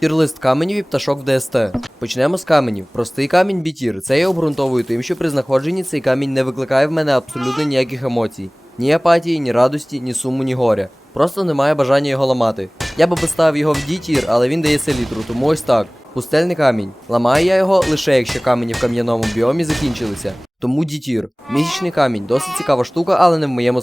Тірлист каменів і пташок в ДСТ. Почнемо з каменів. Простий камінь бітір. Це я обґрунтовую тим, що при знаходженні цей камінь не викликає в мене абсолютно ніяких емоцій. Ні апатії, ні радості, ні суму, ні горя. Просто немає бажання його ламати. Я би поставив його в дітір, але він дає селітру, тому ось так. Пустельний камінь. Ламаю я його лише якщо камені в кам'яному біомі закінчилися. Тому дітір. Місячний камінь, досить цікава штука, але не в моєму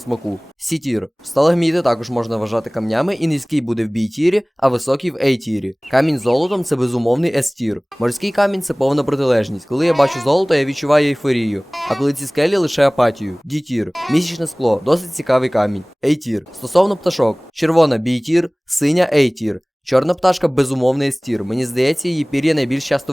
смаку. Сітір. Сталагміти також можна вважати камнями, і низький буде в бій-тірі, а високий в ей-тірі. Камінь золотом це безумовний ес-тір. Морський камінь це повна протилежність. Коли я бачу золото, я відчуваю ейфорію. А коли ці скелі лише апатію. Дітір. Місячне скло, досить цікавий камінь. Ей-тір. Стосовно пташок. Червона бій-тір, синя ей-тір. Чорна пташка безумовний естір. Мені здається, її пір'я найбільш часто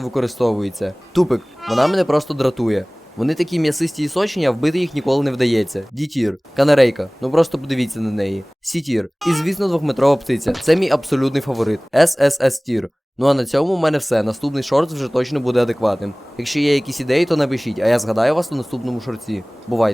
використовується. Тупик, вона мене просто дратує. Вони такі м'ясисті і сочні, а вбити їх ніколи не вдається. Дітір, канарейка, ну просто подивіться на неї. Сітір. І звісно, двохметрова птиця. Це мій абсолютний фаворит. SSS тір. Ну а на цьому у мене все. Наступний шорт вже точно буде адекватним. Якщо є якісь ідеї, то напишіть, а я згадаю вас у наступному шорті. Бувайте.